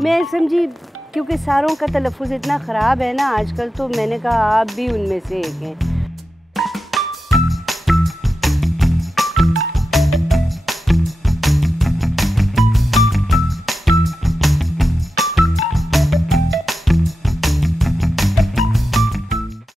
मैं समझी क्योंकि सारों का तलफ़ इतना ख़राब है ना, आजकल तो मैंने कहा आप भी उनमें से एक हैं।